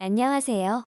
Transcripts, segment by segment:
안녕하세요.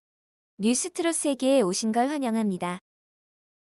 뉴스트롯 세계에 오신 걸 환영합니다.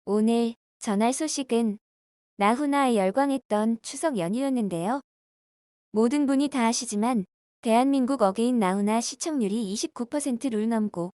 오늘 전할 소식은 나훈아의 열광했던 추석 연휴였는데요. 모든 분이 다 아시지만 대한민국 어게인 나훈아 시청률이 29%를 넘고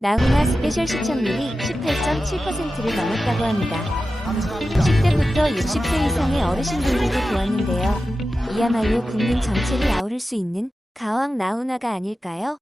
나훈아 스페셜 시청률이 18.7%를 넘었다고 합니다. 10대부터 60세 이상의 어르신분들도 보았는데요. 이야말로 국민 전체를 아우를 수 있는 가왕 나훈아가 아닐까요?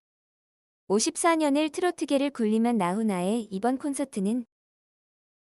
54년을 트로트계를 굴림한 나훈아의 이번 콘서트는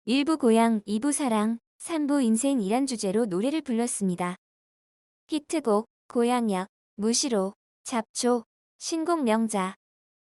1부 고향, 2부 사랑, 3부 인생이란 주제로 노래를 불렀습니다. 히트곡, 고향역, 무시로, 잡초, 신곡 명자,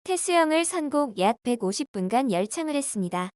태수영을 선곡 약 150분간 열창을 했습니다.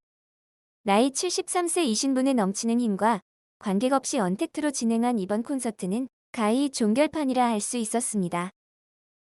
나이 73세 이신 분의 넘치는 힘과 관객 없이 언택트로 진행한 이번 콘서트는 가히 종결판이라 할 수 있었습니다.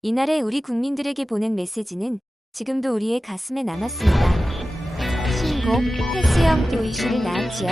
이날의 우리 국민들에게 보낸 메시지는 지금도 우리의 가슴에 남았습니다. 신곡 패스형 도이슈를 나왔지요.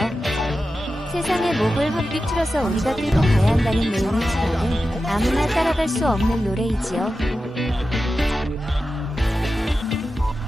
세상의 목을 헛빅 틀어서 우리가 끌고 가야 한다는 내용의 지도는 아무나 따라갈 수 없는 노래이지요.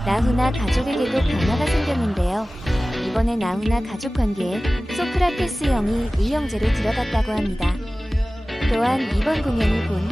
나훈아 가족에게도 변화가 생겼는데요. 이번에 나훈아 가족 관계에 소크라테스 형이 의형제로 들어갔다고 합니다. 또한 이번 공연을 본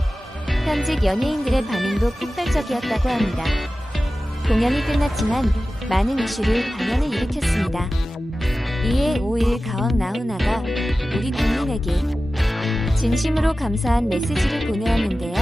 현직 연예인들의 반응도 폭발적이었다고 합니다. 공연이 끝났지만 많은 이슈를 반향을 일으켰습니다. 이에 5일 가왕 나훈아가 우리 국민에게 진심으로 감사한 메시지를 보내었는데요.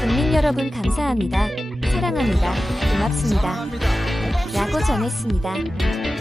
국민 여러분 감사합니다. 사랑합니다. 고맙습니다. 라고 전했습니다.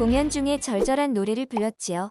공연 중에 절절한 노래를 불렀지요.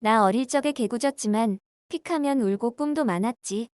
나 어릴 적에 개구졌지만 픽하면 울고 꿈도 많았지.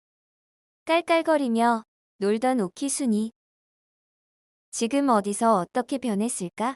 깔깔거리며 놀던 오키순이. 지금 어디서 어떻게 변했을까?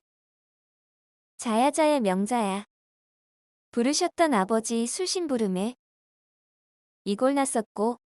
자야자의 명자야. 부르셨던 아버지 술심부름에 이골 났었고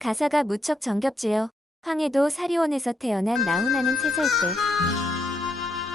가사가 무척 정겹지요. 황해도 사리원에서 태어난 나훈아는 세살 때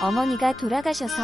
어머니가 돌아가셔서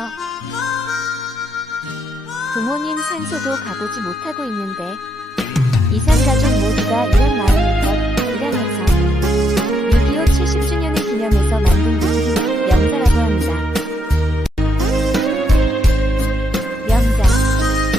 부모님 산소도 가보지 못하고 있는데 이산 가족 모두가 이런 마음일 것 이라면서 6.25 70주년을 기념해서 만든 곡이 명자라고 합니다. 명자,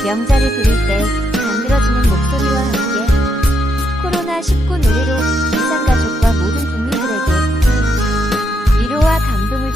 명자를 부를 때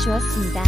주었습니다.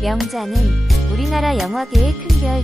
명자는 우리나라 영화계의 큰별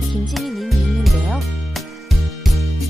님이 있는데요.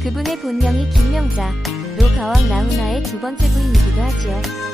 그분의 본명이 김명자 로 가왕 나훈아의 두 번째 부인이기도 하지요.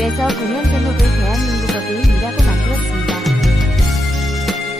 그래서 공연 제목을 대한민국 어게인이라고 만들었습니다.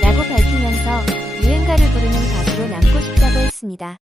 라고 밝히면서 유행가를 부르는 가수로 남고 싶다고 했습니다.